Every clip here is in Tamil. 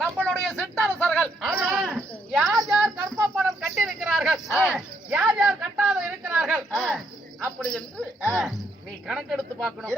நம்மளுடைய சிற்றரசர்கள். யார் யார் கற்பப்படம் கட்டியிருக்கிறார்கள் ஆ. யார் யார் கட்டாத இருக்கிறார்கள். அப்படி என்று. நீ கணக்கெடுத்து பார்க்கணும்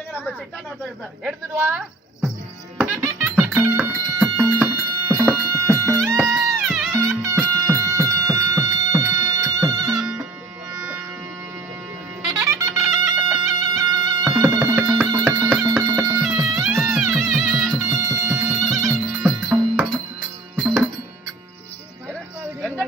எடுத்துட்டு வா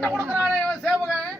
எங்கிட்ட கொடுக்கறானே இவன் சேவகன்?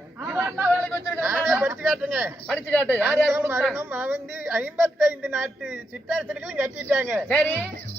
என்ன படிச்சு காட்டுங்க படிச்சு காட்டு. யார் யார் மருங்கம், அவந்தி ஐம்பத்தைந்து நாட்டு சிற்றரசர்களும் கட்டிட்டாங்க. சரி.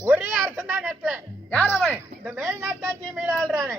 ஒரே அரசன் தான் கட்டல. யார் அவன்? இந்த மேல் நாட்டாட்சி ஆள்றானே.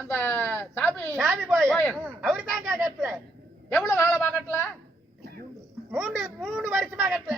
அந்த சாமி சாமி போய். அவரு தான் கட்டல. எவ்வளவு காலம் பாக்கட்டல மூணு மூணு வருஷமா கட்டல.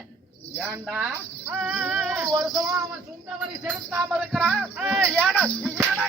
ஏண்டா? மூணு வருஷமா அவன் சுங்க வரி செலுத்தாம இருக்கிறான். ஏடா ஏடா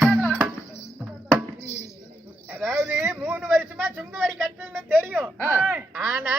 மூணு வருஷமா சுங்க வரி கட்டுறதுன்னு தெரியும். ஆனா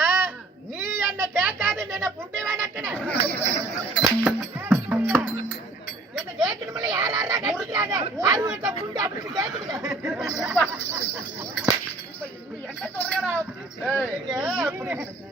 நீ என்ன கேட்காத என்ன புண்டி வணக்கின. என்ன யார் யாரா புண்டி அப்படின்னு கேட்குறீங்க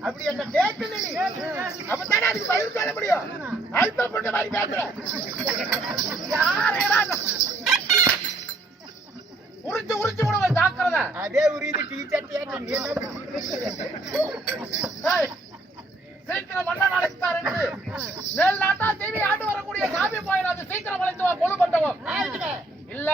அப்படி என்ன கேட்கணும் நீ. அப்பதானே அதுக்கு பதில் சொல்ல முடியும். அல்ப புண்ட மாதிரி பேசுற. அதே உரியுது டீ சட்டியாட்ட நீ என்ன ஏய், சீக்கிரம் மன்னன் அழைத்தார் என்று. நெல் நாட்டா தேவி ஆண்டு வரக்கூடிய சாமி போயிடாது சீக்கிரம் அழைத்து வா கொழு பட்டவம். இல்ல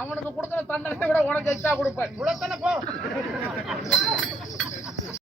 அவனுக்கு கொடுக்கிற தண்டனை விட உனக்கு எச்சா கொடுப்பேன். குளத்தனை போ.